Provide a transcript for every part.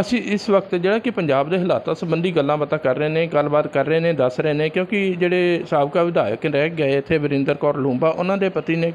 ਅਸੀਂ ਇਸ ਵਕਤ ਜਿਹੜਾ ਕਿ ਪੰਜਾਬ ਦੇ ਹਾਲਾਤਾਂ ਸੰਬੰਧੀ ਗੱਲਾਂ ਬਾਤਾਂ ਕਰ ਰਹੇ ਨੇ, ਗੱਲਬਾਤ ਕਰ ਰਹੇ ਨੇ, ਦੱਸ ਰਹੇ ਨੇ, ਕਿਉਂਕਿ ਜਿਹੜੇ ਸਾਬਕਾ ਵਿਧਾਇਕ ਰਹਿ ਗਏ ਇੱਥੇ ਵਰਿੰਦਰ ਕੌਰ ਲੂੰਬਾ, ਉਹਨਾਂ ਦੇ ਪਤੀ ਨੇ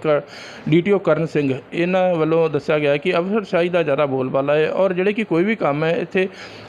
ਡੀਟੀਓ ਕਰਨ ਸਿੰਘ, ਇਹਨਾਂ ਵੱਲੋਂ ਦੱਸਿਆ ਗਿਆ ਕਿ ਅਫਸਰਸ਼ਾਹੀ ਦਾ ਜ਼ਿਆਦਾ ਬੋਲਬਾਲਾ ਹੈ ਔਰ ਜਿਹੜੇ ਕਿ ਕੋਈ ਵੀ ਕੰਮ ਹੈ, ਇੱਥੇ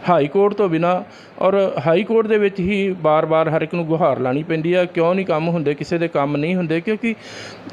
ਹਾਈ ਕੋਰਟ ਤੋਂ ਬਿਨਾ ਔਰ ਹਾਈ ਕੋਰਟ ਦੇ ਵਿੱਚ ਹੀ ਬਾਰ-ਬਾਰ ਹਰ ਇੱਕ ਨੂੰ ਗੁਹਾਰ ਲਾਣੀ ਪੈਂਦੀ ਹੈ, ਕਿਉਂ ਨਹੀਂ ਕੰਮ ਹੁੰਦੇ, ਕਿਸੇ ਦੇ ਕੰਮ ਨਹੀਂ ਹੁੰਦੇ, ਕਿਉਂਕਿ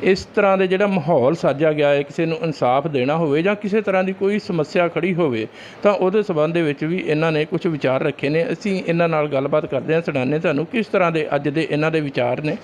ਇਸ ਤਰ੍ਹਾਂ ਦੇ ਜਿਹੜਾ ਮਾਹੌਲ ਸਾਜਿਆ ਗਿਆ ਹੈ, ਕਿਸੇ ਨੂੰ ਇਨਸਾਫ ਦੇਣਾ ਹੋਵੇ ਜਾਂ ਕਿਸੇ ਤਰ੍ਹਾਂ ਦੀ ਕੋਈ ਸਮੱਸਿਆ ਖੜੀ ਹੋਵੇ, ਤਾਂ ਉਹਦੇ ਸਬੰਧ ਦੇ ਵਿੱਚ ਵੀ ਇਹਨਾਂ ਨੇ ਕੁਝ ਵਿਚਾਰ ਰੱਖੇ ਨੇ। ਅਸੀਂ ਇਹਨਾਂ ਨਾਲ ਗੱਲਬਾਤ ਕਰਦੇ ਹਾਂ। ਸੁਣਾਉਂਦੇ ਤੁਹਾਨੂੰ ਕਿਸ ਤਰ੍ਹਾਂ ਦੇ ਅੱਜ ਦੇ ਇਹਨਾਂ ਦੇ ਵਿਚਾਰ ਨੇ।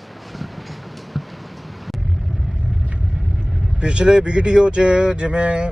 ਪਿਛਲੇ ਵੀਡੀਓ 'ਚ ਜਿਵੇਂ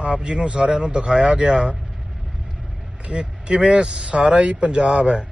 ਆਪ ਜੀ ਨੂੰ ਸਾਰਿਆਂ ਨੂੰ ਦਿਖਾਇਆ ਗਿਆ ਕਿ ਕਿਵੇਂ ਸਾਰਾ ਹੀ ਪੰਜਾਬ ਹੈ।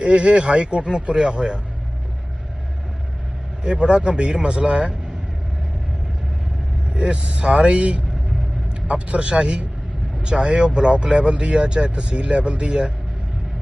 ਇਹ ਹਾਈ ਕੋਰਟ ਨੂੰ ਤੁਰਿਆ ਹੋਇਆ। ਇਹ ਬੜਾ ਗੰਭੀਰ ਮਸਲਾ ਹੈ। ਇਹ ਸਾਰੇ ਅਫਸਰਸ਼ਾਹੀ, ਚਾਹੇ ਉਹ ਬਲਾਕ ਲੈਵਲ ਦੀ ਹੈ, ਚਾਹੇ ਤਹਿਸੀਲ ਲੈਵਲ ਦੀ ਹੈ,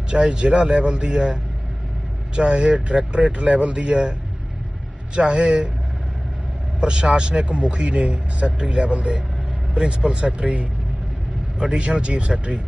ਚਾਹੇ ਜ਼ਿਲ੍ਹਾ ਲੈਵਲ ਦੀ ਹੈ, ਚਾਹੇ ਡਾਇਰੈਕਟੋਰੇਟ ਲੈਵਲ ਦੀ ਹੈ, ਚਾਹੇ ਪ੍ਰਸ਼ਾਸਨਿਕ ਮੁਖੀ ਨੇ, ਸੈਕਟਰੀ ਲੈਵਲ ਦੇ, principal secretary, additional chief secretary.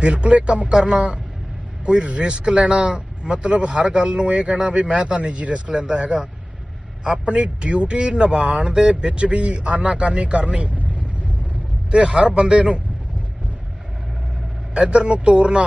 ਬਿਲਕੁਲ ਇਹ ਕੰਮ ਕਰਨਾ, ਕੋਈ ਰਿਸਕ ਲੈਣਾ, ਮਤਲਬ ਹਰ ਗੱਲ ਨੂੰ ਇਹ ਕਹਿਣਾ ਵੀ ਮੈਂ ਤਾਂ ਨਹੀਂ ਜੀ ਰਿਸਕ ਲੈਂਦਾ ਹੈਗਾ। ਆਪਣੀ ਡਿਊਟੀ ਨਿਭਾਉਣ ਦੇ ਵਿੱਚ ਵੀ ਆਨਾਕਾਨੀ ਕਰਨੀ ਤੇ ਹਰ ਬੰਦੇ ਨੂੰ ਇੱਧਰ ਨੂੰ ਤੋਰਨਾ,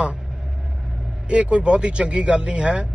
ਇਹ ਕੋਈ ਬਹੁਤੀ ਚੰਗੀ ਗੱਲ ਨਹੀਂ ਹੈ।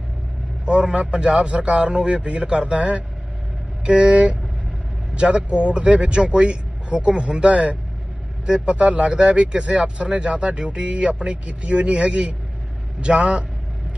ਔਰ ਮੈਂ ਪੰਜਾਬ ਸਰਕਾਰ ਨੂੰ ਵੀ ਅਪੀਲ ਕਰਦਾ ਹਾਂ ਕਿ ਜਦ ਕੋਰਟ ਦੇ ਵਿੱਚੋਂ ਕੋਈ ਹੁਕਮ ਹੁੰਦਾ ਹੈ ਤੇ ਪਤਾ ਲੱਗਦਾ ਹੈ ਵੀ ਕਿਸੇ ਅਫਸਰ ਨੇ ਜਾਂ ਤਾਂ ਡਿਊਟੀ ਆਪਣੀ ਕੀਤੀ ਹੋਈ ਨਹੀਂ ਹੈਗੀ ਜਾਂ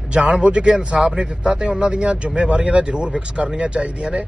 ਜਾਣਬੁੱਝ ਕੇ ਇਨਸਾਫ ਨਹੀਂ ਦਿੱਤਾ ਤੇ ਉਹਨਾਂ ਦੀਆਂ ਜ਼ਿੰਮੇਵਾਰੀਆਂ ਦਾ ਜ਼ਰੂਰ ਫਿਕਸ ਕਰਨੀਆਂ ਚਾਹੀਦੀਆਂ ਨੇ,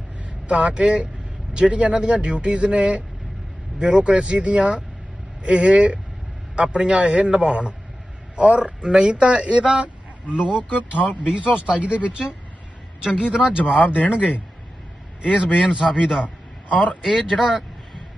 ਤਾਂ ਕਿ ਜਿਹੜੀਆਂ ਇਹਨਾਂ ਦੀਆਂ ਡਿਊਟੀਆਂ ਨੇ ਬਿਊਰੋਕ੍ਰੇਸੀ ਦੀਆਂ, ਇਹ ਆਪਣੀਆਂ ਇਹ ਨਿਭਾਉਣ। ਔਰ ਨਹੀਂ ਤਾਂ ਇਹਦਾ ਲੋਕ ਥ- 2027 ਦੇ ਵਿੱਚ ਚੰਗੀ ਤਰ੍ਹਾਂ ਜਵਾਬ ਦੇਣਗੇ ਇਸ ਬੇਇਨਸਾਫੀ ਦਾ। ਔਰ ਇਹ ਜਿਹੜਾ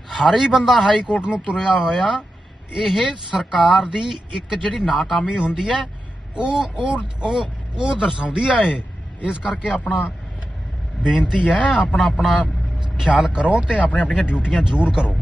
ਹਰ ਹੀ ਬੰਦਾ ਹਾਈ ਕੋਰਟ ਨੂੰ ਤੁਰਿਆ ਹੋਇਆ, ਇਹ ਸਰਕਾਰ ਦੀ ਇੱਕ ਜਿਹੜੀ ਨਾਕਾਮੀ ਹੁੰਦੀ ਹੈ ਉਹ ਉਹ ਉਹ ਉਹ ਦਰਸਾਉਂਦੀ ਆ ਇਹ। ਇਸ ਕਰਕੇ ਆਪਣਾ ਬੇਨਤੀ ਹੈ, ਆਪਣਾ ਆਪਣਾ ਖਿਆਲ ਕਰੋ ਤੇ ਆਪਣੀ, ਆਪਣੀਆਂ ਡਿਊਟੀਆਂ ਜ਼ਰੂਰ ਕਰੋ।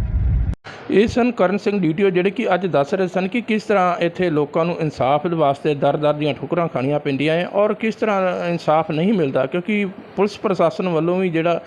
ਇਹ ਸਨ ਕਰਨ ਸਿੰਘ ਡੀਟੀਓ, ਜਿਹੜੇ ਕਿ ਅੱਜ ਦੱਸ ਰਹੇ ਸਨ ਕਿ ਕਿਸ ਤਰ੍ਹਾਂ ਇੱਥੇ ਲੋਕਾਂ ਨੂੰ ਇਨਸਾਫ ਦੇ ਵਾਸਤੇ ਦਰ-ਦਰ ਦੀਆਂ ਠੁਕਰਾਂ ਖਾਣੀਆਂ ਪੈਂਦੀਆਂ ਹੈ ਔਰ ਕਿਸ ਤਰ੍ਹਾਂ ਇਨਸਾਫ ਨਹੀਂ ਮਿਲਦਾ, ਕਿਉਂਕਿ ਪੁਲਿਸ ਪ੍ਰਸ਼ਾਸਨ ਵੱਲੋਂ ਵੀ ਜਿਹੜਾ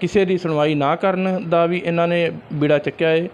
ਕਿਸੇ ਦੀ ਸੁਣਵਾਈ ਨਾ ਕਰਨ ਦਾ ਵੀ ਇਹਨਾਂ ਨੇ ਬੀੜਾ ਚੱਕਿਆ ਹੈ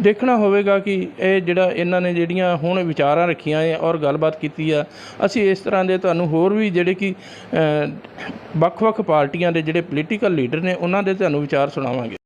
ਦੇਖਣਾ ਹੋਵੇਗਾ ਕਿ ਇਹ ਜਿਹੜਾ ਇਹਨਾਂ ਨੇ ਜਿਹੜੀਆਂ ਹੁਣ ਵਿਚਾਰਾਂ ਰੱਖੀਆਂ ਹੈ ਔਰ ਗੱਲਬਾਤ ਕੀਤੀ ਆ, ਅਸੀਂ ਇਸ ਤਰ੍ਹਾਂ ਦੇ ਤੁਹਾਨੂੰ ਹੋਰ ਵੀ ਜਿਹੜੇ ਕਿ ਵੱਖ-ਵੱਖ ਪਾਰਟੀਆਂ ਦੇ ਜਿਹੜੇ ਪੋਲੀਟੀਕਲ ਲੀਡਰ ਨੇ, ਉਹਨਾਂ ਦੇ ਤੁਹਾਨੂੰ ਵਿਚਾਰ ਸੁਣਾਵਾਂਗੇ।